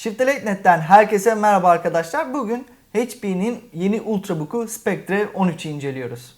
Shift'te.net'ten herkese merhaba arkadaşlar. Bugün HP'nin yeni Ultrabook'u Spectre 13'ü inceliyoruz.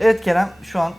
Evet Kerem şu an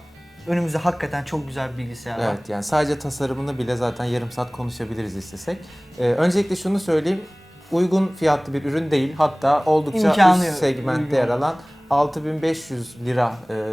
önümüzde hakikaten çok güzel bir bilgisayar var. Evet yani sadece tasarımını bile zaten yarım saat konuşabiliriz istesek. Ee, öncelikle şunu söyleyeyim. Uygun fiyatlı bir ürün değil. Hatta oldukça İmkanı üst segmentte uygun. yer alan 6500 lira e,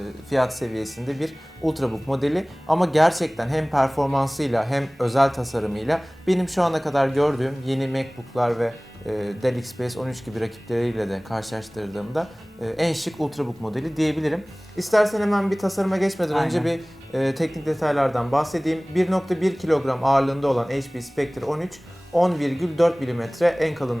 fiyat seviyesinde bir Ultrabook modeli. Ama gerçekten hem performansıyla hem özel tasarımıyla benim şu ana kadar gördüğüm yeni MacBook'lar ve e, Dell XPS 13 gibi rakipleriyle de karşılaştırdığımda e, en şık Ultrabook modeli diyebilirim. İstersen hemen bir tasarıma geçmeden önce Aynen. bir e, teknik detaylardan bahsedeyim. 1.1 kilogram ağırlığında olan HP Spectre 13 10,4 mm en kalın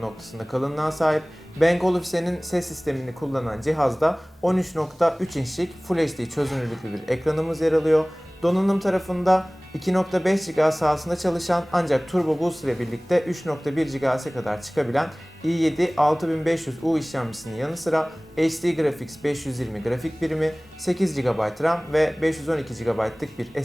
noktasında kalınlığa sahip. Bang Olufsen'in ses sistemini kullanan cihazda 13.3 inçlik Full HD çözünürlüklü bir ekranımız yer alıyor. Donanım tarafında 2.5 GHz sahasında çalışan ancak Turbo Boost ile birlikte 3.1 GHz'e kadar çıkabilen i7 6500U işlemcisinin yanı sıra HD Graphics 520 grafik birimi, 8 GB RAM ve 512 GB'lık bir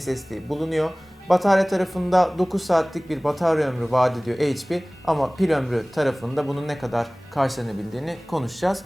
SSD bulunuyor. Batarya tarafında 9 saatlik bir batarya ömrü vaat ediyor HP ama pil ömrü tarafında bunun ne kadar karşılanabildiğini konuşacağız.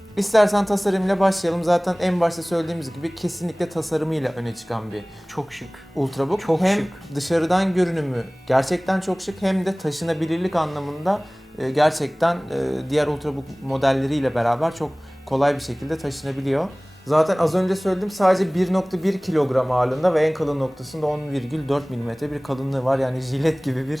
İstersen tasarımıyla başlayalım. Zaten en başta söylediğimiz gibi kesinlikle tasarımıyla öne çıkan bir Çok şık. Ultrabook. Çok hem şık. dışarıdan görünümü gerçekten çok şık hem de taşınabilirlik anlamında e, gerçekten e, diğer Ultrabook modelleriyle beraber çok kolay bir şekilde taşınabiliyor. Zaten az önce söyledim sadece 1.1 kilogram ağırlığında ve en kalın noktasında 10,4 mm bir kalınlığı var. Yani jilet gibi bir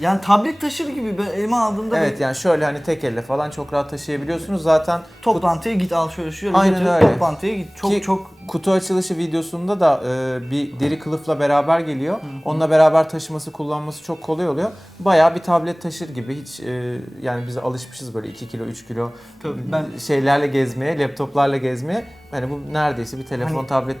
Yani tablet taşır gibi ben elime aldığımda Evet böyle yani şöyle hani tek elle falan çok rahat taşıyabiliyorsunuz. Zaten toplantıya git al şöyle şöyle Aynen götür, öyle. toplantıya git. Çok Ki- çok kutu açılışı videosunda da e, bir deri kılıfla beraber geliyor. Onunla beraber taşıması, kullanması çok kolay oluyor. Bayağı bir tablet taşır gibi hiç e, yani bize alışmışız böyle 2 kilo, 3 kilo Tabii ben- şeylerle gezmeye, laptoplarla gezmeye. Hani bu neredeyse bir telefon, Hani- tablet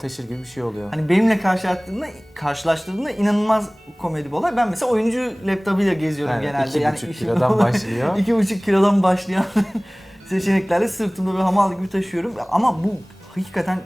taşır gibi bir şey oluyor. Hani benimle karşılaştırdığında, karşılaştırdığında inanılmaz komedi bir olay. Ben mesela oyuncu laptopuyla geziyorum Yani genelde. iki yani buçuk işim- kilodan başlıyor. 2,5 kilodan başlayan seçeneklerle sırtımda bir hamal gibi taşıyorum. Ama bu hakikaten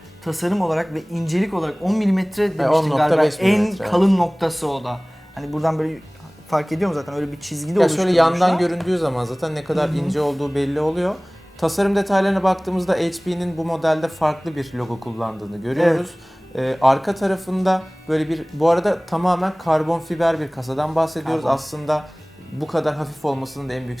tasarım olarak ve incelik olarak 10 mm demiştin 10.5 galiba. En milimetre, evet. kalın noktası o da. Hani buradan böyle fark ediyorum zaten öyle bir çizgide Ya şöyle yandan göründüğü zaman zaten ne kadar Hı hı. ince olduğu belli oluyor. Tasarım detaylarına baktığımızda HP'nin bu modelde farklı bir logo kullandığını görüyoruz. Ee, arka tarafında böyle bir bu arada tamamen karbon fiber bir kasadan bahsediyoruz. Karbon. Aslında bu kadar hafif olmasının da en büyük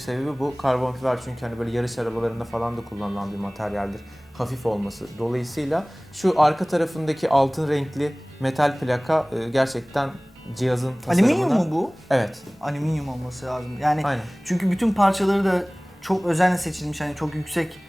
sebebi bu. Karbon fiber çünkü hani böyle yarış arabalarında falan da kullanılan bir materyaldir. Hafif olması. Dolayısıyla şu arka tarafındaki altın renkli metal plaka e, gerçekten cihazın tasarımına... Alüminyum mu bu? Evet. Alüminyum olması lazım. Yani Aynen. çünkü bütün parçaları da çok özenle seçilmiş. Hani çok yüksek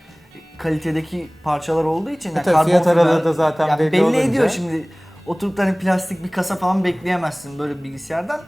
kalitedeki parçalar olduğu için. E yani tabii karbon fiyat aralığı da zaten Yani belli, belli, olunca. ediyor şimdi. Oturup da hani plastik bir kasa falan bekleyemezsin böyle bir bilgisayardan.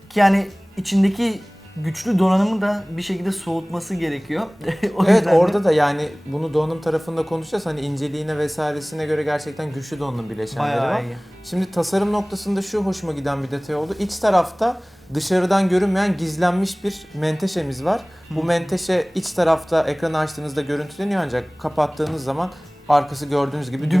Ki yani içindeki güçlü donanımı da bir şekilde soğutması gerekiyor. o Evet yüzden de- orada da yani bunu donanım tarafında konuşacağız. Hani inceliğine vesairesine göre gerçekten güçlü donanım bileşenleri var. bayağı iyi. Şimdi tasarım noktasında şu hoşuma giden bir detay oldu. İç tarafta dışarıdan görünmeyen gizlenmiş bir menteşemiz var. Bu menteşe iç tarafta ekranı açtığınızda görüntüleniyor ancak kapattığınız zaman arkası gördüğünüz gibi Dümdüz.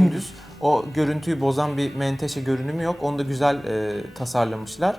dümdüz. O görüntüyü bozan bir menteşe görünümü yok. Onu da güzel e, tasarlamışlar.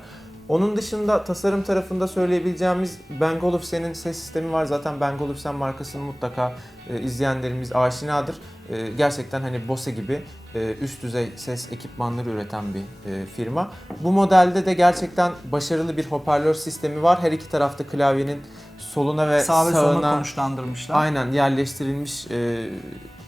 Onun dışında tasarım tarafında söyleyebileceğimiz Bang Olufsen'in ses sistemi var. Zaten Bang Olufsen markasını mutlaka e, izleyenlerimiz aşinadır. E, gerçekten hani Bose gibi e, üst düzey ses ekipmanları üreten bir e, firma. Bu modelde de gerçekten başarılı bir hoparlör sistemi var. Her iki tarafta klavyenin soluna ve Sağ ve sağına konuşlandırmışlar. aynen yerleştirilmiş e,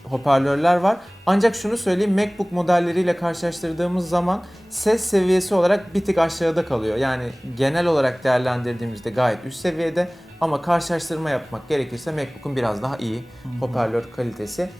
hoparlörler var. Ancak şunu söyleyeyim MacBook modelleriyle karşılaştırdığımız zaman ses seviyesi olarak bir tık aşağıda kalıyor. Yani genel olarak değerlendirdiğimizde gayet üst seviyede ama karşılaştırma yapmak gerekirse MacBook'un biraz daha iyi hoparlör kalitesi.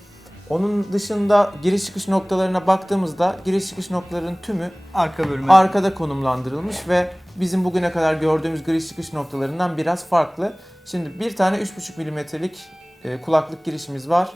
Onun dışında giriş çıkış noktalarına baktığımızda giriş çıkış noktalarının tümü Arka bölümü. arkada konumlandırılmış ve bizim bugüne kadar gördüğümüz giriş çıkış noktalarından biraz farklı. Şimdi bir tane 3.5 milimetrelik e, kulaklık girişimiz var.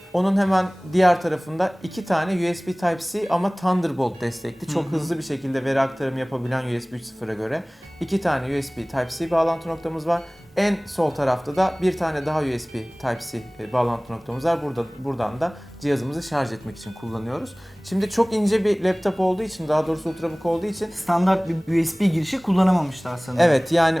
Onun hemen diğer tarafında iki tane USB Type-C ama Thunderbolt destekli. Çok Hı hı. hızlı bir şekilde veri aktarımı yapabilen USB 3.0'a göre iki tane USB Type-C bağlantı noktamız var. En sol tarafta da bir tane daha USB Type-C e, bağlantı noktamız var. Burada buradan da cihazımızı şarj etmek için kullanıyoruz. Şimdi çok ince bir laptop olduğu için, daha doğrusu ultrabook olduğu için Standart bir USB girişi kullanamamışlar sanırım. Evet yani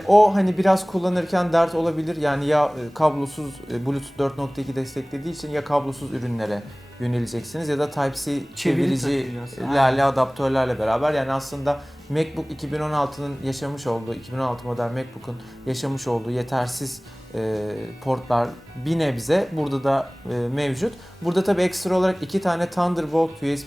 o hani biraz kullanırken dert olabilir. Yani ya e, kablosuz e, Bluetooth 4.2 desteklediği için ya kablosuz ürünlere yöneleceksiniz ya da Type-C çeviricilerle adaptörlerle beraber yani aslında MacBook 2016'nın yaşamış olduğu 2016 model MacBook'un yaşamış olduğu yetersiz e, portlar bir nebze burada da e, mevcut. Burada tabii ekstra olarak iki tane Thunderbolt USB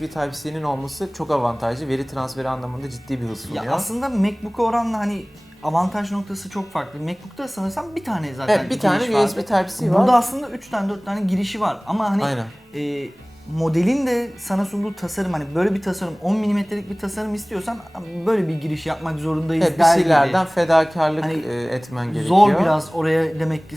Type-C'nin olması çok avantajlı. Veri transferi anlamında ciddi bir hız sunuyor. Ya aslında MacBook'a oranla hani avantaj noktası çok farklı. MacBook'ta sanırsam bir tane zaten Evet bir tane giriş USB. Type-C var. Burada aslında 3 tane 4 tane girişi var ama hani Aynen. e, modelin de sana sunduğu tasarım hani böyle bir tasarım 10 milimetrelik bir tasarım istiyorsan böyle bir giriş yapmak zorundayız Evet, bir der gibi. şeylerden fedakarlık Hani e, etmen gerekiyor. Zor biraz oraya demek ki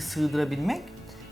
sığdırabilmek.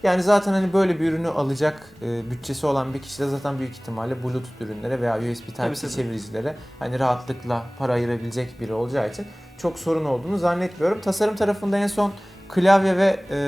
Yani zaten hani böyle bir ürünü alacak e, bütçesi olan bir kişi de zaten büyük ihtimalle Bluetooth ürünlere veya USB Type-C çeviricilere hani rahatlıkla para ayırabilecek biri olacağı için çok sorun olduğunu zannetmiyorum. Tasarım tarafında en son klavye ve e,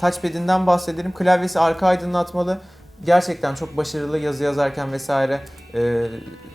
touchpad'inden bahsedelim. Klavyesi arka aydınlatmalı. Gerçekten çok başarılı yazı yazarken vesaire e,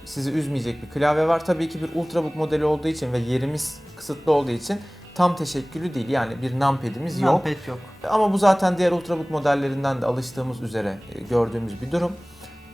sizi üzmeyecek bir klavye var. Tabii ki bir ultrabook modeli olduğu için ve yerimiz kısıtlı olduğu için tam teşekkülü değil. Yani bir numpad'imiz yok. Numpad yok. Ama bu zaten diğer Ultrabook modellerinden de alıştığımız üzere e, gördüğümüz bir durum.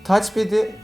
Touchpad'i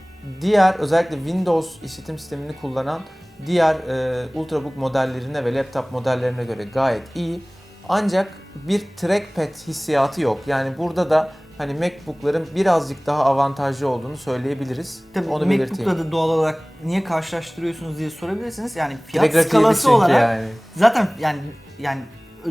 diğer özellikle Windows işletim sistemini kullanan diğer e, Ultrabook modellerine ve laptop modellerine göre gayet iyi. Ancak bir trackpad hissiyatı yok. Yani burada da hani MacBook'ların birazcık daha avantajlı olduğunu söyleyebiliriz. Tabii Onu belirteyim. MacBook'la da doğal olarak niye karşılaştırıyorsunuz diye sorabilirsiniz. Yani fiyat Direkt rakibi skalası çünkü olarak yani. zaten yani yani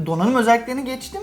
donanım özelliklerini geçtim.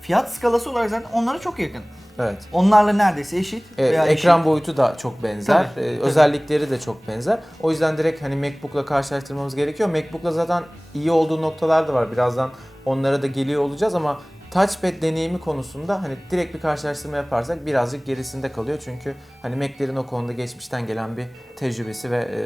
Fiyat skalası olarak zaten onlara çok yakın. Evet. Onlarla neredeyse eşit Evet, veya ekran eşit. boyutu da çok benzer. Tabii, Ee, tabii. Özellikleri de çok benzer. O yüzden direkt hani MacBook'la karşılaştırmamız gerekiyor. MacBook'la zaten iyi olduğu noktalar da var. Birazdan onlara da geliyor olacağız ama touchpad deneyimi konusunda hani direkt bir karşılaştırma yaparsak birazcık gerisinde kalıyor. Çünkü hani Mac'lerin o konuda geçmişten gelen bir tecrübesi ve e,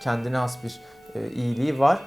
kendine has bir e, iyiliği var.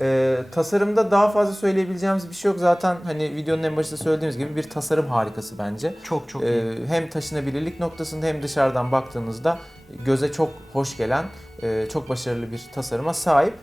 E, tasarımda daha fazla söyleyebileceğimiz bir şey yok. Zaten hani videonun en başında söylediğimiz gibi bir tasarım harikası bence. çok çok iyi. Ee, hem taşınabilirlik noktasında hem dışarıdan baktığınızda göze çok hoş gelen, e, çok başarılı bir tasarıma sahip.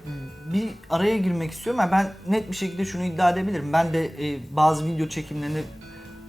Bir araya girmek istiyorum. Yani ben net bir şekilde şunu iddia edebilirim. Ben de e, bazı video çekimlerini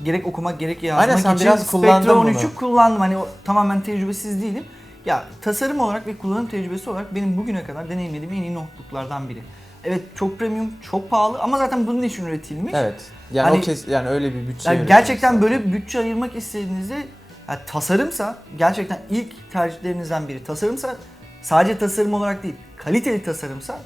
gerek okumak gerek yazmak Aynen, sen için biraz Spectre bunu. 13'ü kullandım. Hani o, tamamen tecrübesiz değilim. Ya tasarım olarak ve kullanım tecrübesi olarak benim bugüne kadar deneyimlediğim en iyi notebooklardan biri. Evet çok premium, çok pahalı ama zaten bunun için üretilmiş. Evet. Yani Hani- o kes yani öyle bir bütçe. Yani gerçekten zaten. böyle bir bütçe ayırmak istediğinizde yani tasarımsa gerçekten ilk tercihlerinizden biri tasarımsa sadece tasarım olarak değil kaliteli tasarımsa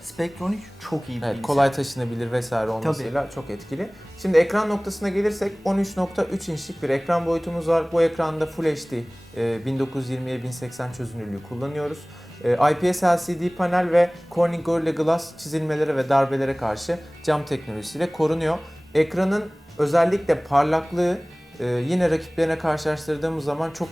Spectre 13 çok iyi bir Evet, kolay taşınabilir vesaire olmasıyla çok etkili. Şimdi ekran noktasına gelirsek 13.3 inçlik bir ekran boyutumuz var. Bu ekranda Full HD e, 1920'ye 1080 çözünürlüğü kullanıyoruz. E, IPS LCD panel ve Corning Gorilla Glass çizilmelere ve darbelere karşı cam teknolojisiyle korunuyor. Ekranın özellikle parlaklığı e, yine rakiplerine karşılaştırdığımız zaman çok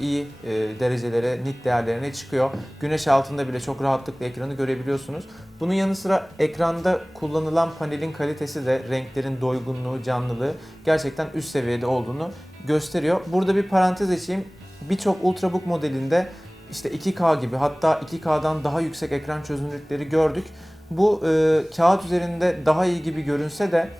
iyi e, derecelere, nit değerlerine çıkıyor. Güneş altında bile çok rahatlıkla ekranı görebiliyorsunuz. Bunun yanı sıra ekranda kullanılan panelin kalitesi de renklerin doygunluğu, canlılığı gerçekten üst seviyede olduğunu gösteriyor. Burada bir parantez açayım. Birçok Ultrabook modelinde işte 2K gibi hatta 2K'dan daha yüksek ekran çözünürlükleri gördük. Bu e, kağıt üzerinde daha iyi gibi görünse de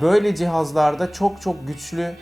böyle cihazlarda çok çok güçlü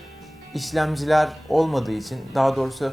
işlemciler olmadığı için daha doğrusu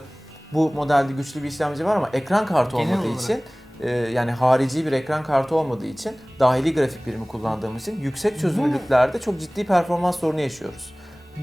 bu modelde güçlü bir işlemci var ama ekran kartı Genel olmadığı olarak. için e, yani harici bir ekran kartı olmadığı için dahili grafik birimi kullandığımız için yüksek çözünürlüklerde çok ciddi performans sorunu yaşıyoruz.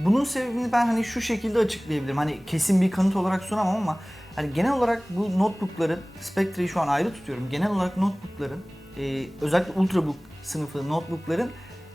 Bunun sebebini ben hani şu şekilde açıklayabilirim. Hani kesin bir kanıt olarak sunamam ama hani genel olarak bu notebookların, Spectre'yi şu an ayrı tutuyorum. Genel olarak notebookların, e, özellikle ultrabook sınıfı notebookların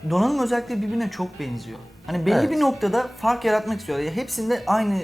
donanım özellikleri birbirine çok benziyor. Hani belli Evet. bir noktada fark yaratmak istiyorlar. Ya hepsinde aynı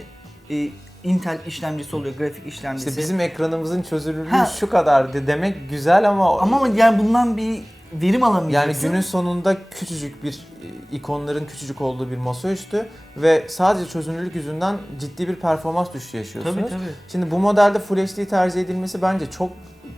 e, Intel işlemcisi oluyor, grafik işlemcisi. İşte bizim ekranımızın çözünürlüğü Ha. şu kadar de demek güzel ama, ama yani bundan bir verim yani alamayacaksın. günün sonunda küçücük bir e, ikonların küçücük olduğu bir masaüstü ve sadece çözünürlük yüzünden ciddi bir performans düşüşü yaşıyorsunuz. Tabii tabii. Şimdi bu modelde Full HD tercih edilmesi bence çok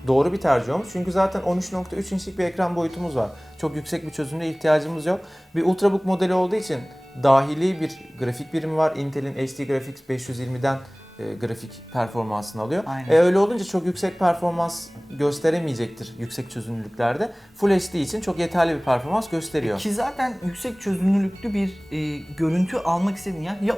doğru bir tercih olmuş. Çünkü zaten 13.3 inçlik bir ekran boyutumuz var. Çok yüksek bir çözünürlüğe ihtiyacımız yok. Bir Ultrabook modeli olduğu için dahili bir grafik birimi var. Intel'in HD Graphics 520'den e, grafik performansını alıyor. Aynen. E, öyle olunca çok yüksek performans gösteremeyecektir yüksek çözünürlüklerde. Full HD için çok yeterli bir performans gösteriyor. Ki zaten yüksek çözünürlüklü bir e, görüntü almak istediğin ya, ya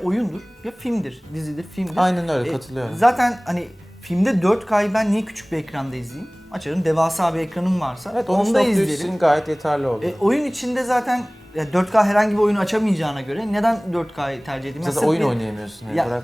oyundur ya filmdir, dizidir, filmdir. Aynen öyle E, katılıyorum. Zaten hani filmde 4K'yı ben niye küçük bir ekranda izleyeyim? Açarım devasa bir ekranım varsa Evet onda 13.3 izlerim. gayet yeterli oldu. E, oyun içinde zaten ya 4K herhangi bir oyunu açamayacağına göre neden 4K'yı tercih edeyim? Zaten Mesela oyun bir- oynayamıyorsun. Yani Ya- bırak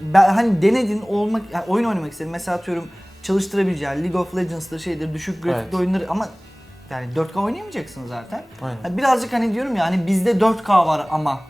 Ben hani denedin olmak, yani oyun oynamak istedim. Mesela atıyorum çalıştırabileceğin League of Legends'dır şeydir düşük grafikli Evet. oyunları ama yani 4K oynayamayacaksın zaten. Aynen. Hani birazcık hani diyorum ya hani bizde 4K var ama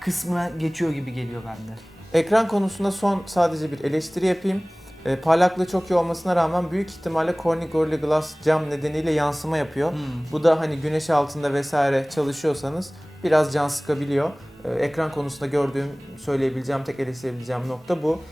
kısmına geçiyor gibi geliyor bende. Ekran konusunda son sadece bir eleştiri yapayım. E, parlaklığı çok iyi olmasına rağmen büyük ihtimalle Corning Gorilla Glass cam nedeniyle yansıma yapıyor. Hmm. Bu da hani güneş altında vesaire çalışıyorsanız biraz can sıkabiliyor. E, ekran konusunda gördüğüm, söyleyebileceğim, tek eleştirebileceğim nokta bu.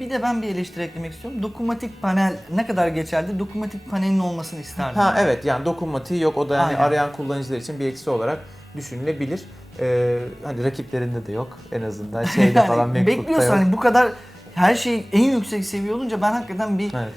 Bir de ben bir eleştiri eklemek istiyorum. Dokunmatik panel ne kadar geçerli? Dokunmatik panelin olmasını isterdim. Ha evet yani dokunmatiği yok. O da yani Aynen. arayan kullanıcılar için bir eksi olarak düşünülebilir. E, hani rakiplerinde de yok en azından şeyde falan MacBook'ta Bekliyorsan yok. hani bu kadar her şey en yüksek seviye olunca ben hakikaten bir Evet.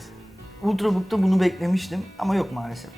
Ultrabook'ta bunu beklemiştim ama yok maalesef.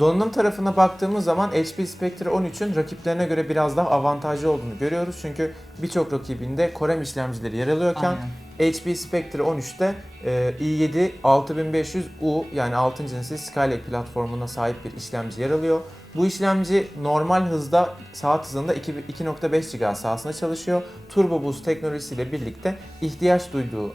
Donanım tarafına baktığımız zaman HP Spectre 13'ün rakiplerine göre biraz daha avantajlı olduğunu görüyoruz. Çünkü birçok rakibinde Core işlemcileri yer alıyorken Aynen. HP Spectre 13'te e, i7 6500U yani 6. nesil Skylake platformuna sahip bir işlemci yer alıyor. Bu işlemci normal hızda saat hızında 2 2.5 GHz sahasında çalışıyor. Turbo Boost teknolojisiyle birlikte ihtiyaç duyduğu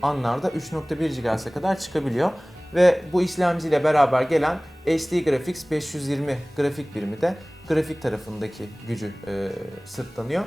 anlarda 3.1 GHz'e kadar çıkabiliyor. Ve bu işlemciyle beraber gelen HD Graphics 520 grafik birimi de grafik tarafındaki gücü e, sırtlanıyor.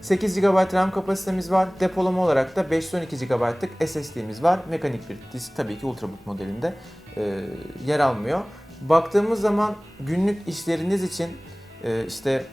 8 GB RAM kapasitemiz var. Depolama olarak da 512 GB'lık SSD'miz var. Mekanik bir disk tabii ki Ultrabook modelinde e, yer almıyor. Baktığımız zaman günlük işleriniz için e, işte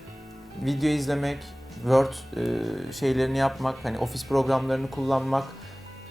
video izlemek, Word e, şeylerini yapmak, hani ofis programlarını kullanmak,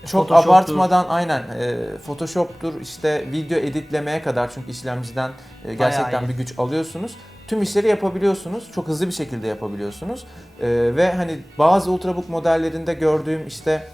çok abartmadan aynen e, Photoshop'tur işte video editlemeye kadar çünkü işlemciden e, gerçekten bir güç alıyorsunuz. Tüm işleri yapabiliyorsunuz. Çok hızlı bir şekilde yapabiliyorsunuz. E, ve hani bazı Ultrabook modellerinde gördüğüm işte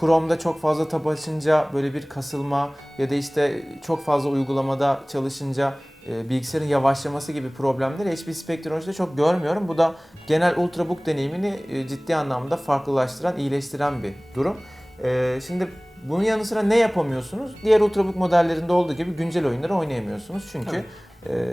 Chrome'da çok fazla tab açınca böyle bir kasılma ya da işte çok fazla uygulamada çalışınca e, bilgisayarın yavaşlaması gibi problemleri HP Spectre 13'te çok görmüyorum. Bu da genel Ultrabook deneyimini e, ciddi anlamda farklılaştıran, iyileştiren bir durum. E, şimdi bunun yanı sıra ne yapamıyorsunuz? Diğer Ultrabook modellerinde olduğu gibi güncel oyunları oynayamıyorsunuz. Çünkü Tabii.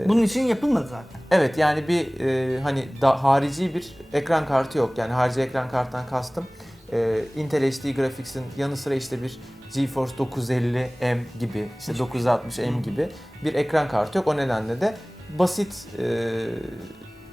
Bunun için yapılmadı zaten. Evet yani bir e, hani da, harici bir ekran kartı yok. Yani harici ekran karttan kastım. E, Intel HD Graphics'in yanı sıra işte bir GeForce 950M gibi, işte Hiç- 960M Hı. gibi bir ekran kartı yok. O nedenle de basit e,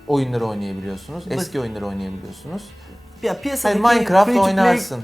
oyunları oynayabiliyorsunuz. Eski oyunları oynayabiliyorsunuz. Ya piyasadaki Minecraft free to play- oynarsın.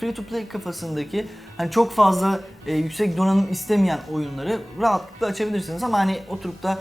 free to play kafasındaki hani çok fazla e, yüksek donanım istemeyen oyunları rahatlıkla açabilirsiniz ama hani oturup da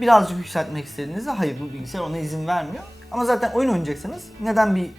birazcık yükseltmek istediğinizde hayır bu bilgisayar ona izin vermiyor. Ama zaten oyun oynayacaksanız neden bir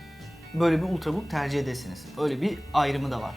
böyle bir ultrabook tercih edesiniz? Öyle bir ayrımı da var.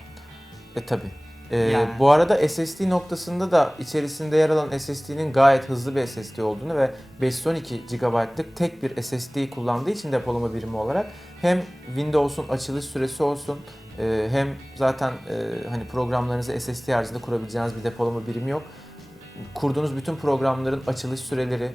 E tabi. Ee, Yani. Bu arada SSD noktasında da içerisinde yer alan SSD'nin gayet hızlı bir SSD olduğunu ve 512 GB'lık tek bir SSD kullandığı için depolama birimi olarak hem Windows'un açılış süresi olsun e, hem zaten e, hani programlarınızı SSD haricinde kurabileceğiniz bir depolama birimi yok. Kurduğunuz bütün programların açılış süreleri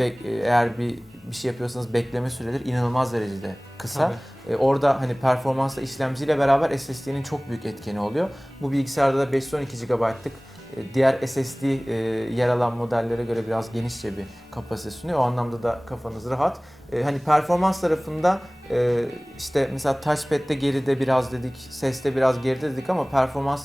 bek- e, eğer bir bir şey yapıyorsanız bekleme süreleri inanılmaz derecede kısa. E, orada hani performansla işlemciyle beraber SSD'nin çok büyük etkeni oluyor. Bu bilgisayarda da 512 GB'lık e, diğer SSD e, yer alan modellere göre biraz genişçe bir kapasite sunuyor. O anlamda da kafanız rahat. E, hani performans tarafında e, işte mesela touchpad'de geride biraz dedik, seste biraz geride dedik ama performans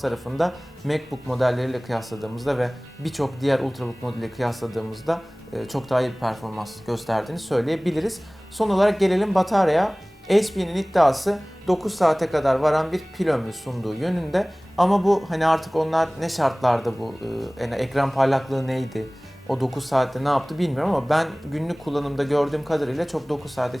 tarafında MacBook modelleriyle kıyasladığımızda ve birçok diğer Ultrabook modeliyle kıyasladığımızda çok daha iyi bir performans gösterdiğini söyleyebiliriz. Son olarak gelelim bataryaya. HP'nin iddiası 9 saate kadar varan bir pil ömrü sunduğu yönünde. Ama bu hani artık onlar ne şartlarda bu e, yani ekran parlaklığı neydi? O 9 saatte ne yaptı bilmiyorum ama ben günlük kullanımda gördüğüm kadarıyla çok 9 saate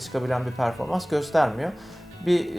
çıkabilen bir performans göstermiyor. Bir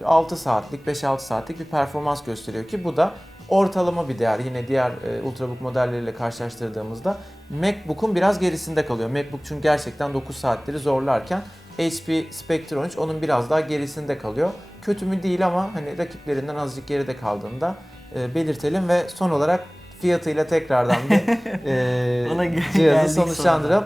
e, 6 saatlik, 5-6 saatlik bir performans gösteriyor ki bu da ortalama bir değer. Yine diğer e, Ultrabook modelleriyle karşılaştırdığımızda MacBook'un biraz gerisinde kalıyor. MacBook çünkü gerçekten 9 saatleri zorlarken HP Spectre 13 onun biraz daha gerisinde kalıyor. Kötü mü değil ama hani rakiplerinden azıcık geride kaldığında e, belirtelim ve son olarak fiyatıyla tekrardan bir e, cihazı sonuçlandıralım.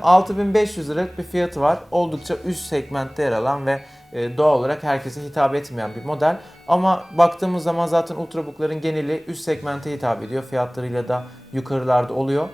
6500 liralık bir fiyatı var. Oldukça üst segmentte yer alan ve doğal olarak herkese hitap etmeyen bir model. Ama baktığımız zaman zaten Ultrabook'ların geneli üst segmente hitap ediyor. Fiyatlarıyla da yukarılarda oluyor.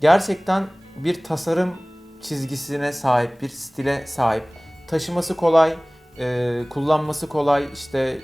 Gerçekten bir tasarım çizgisine sahip, bir stile sahip. Taşıması kolay, e, kullanması kolay, işte e,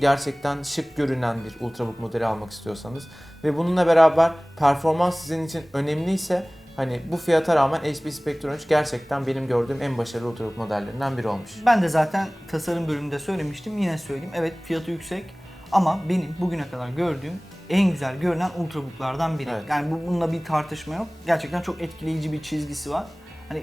gerçekten şık görünen bir Ultrabook modeli almak istiyorsanız ve bununla beraber performans sizin için önemliyse hani bu fiyata rağmen HP Spectre 13 gerçekten benim gördüğüm en başarılı Ultrabook modellerinden biri olmuş. Ben de zaten tasarım bölümünde söylemiştim. Yine söyleyeyim. Evet fiyatı yüksek ama benim bugüne kadar gördüğüm en güzel görünen ultrabooklardan biri. Evet. Yani bu bununla bir tartışma yok. Gerçekten çok etkileyici bir çizgisi var. Hani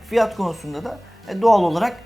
fiyat konusunda da e, doğal olarak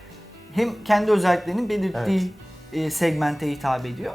hem kendi özelliklerinin belirttiği e, segmente hitap ediyor.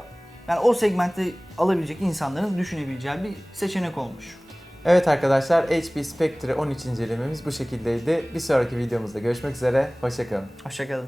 Yani o segmente alabilecek insanların düşünebileceği bir seçenek olmuş. Evet arkadaşlar HP Spectre 13 incelememiz bu şekildeydi. Bir sonraki videomuzda görüşmek üzere. Hoşçakalın. Hoşçakalın.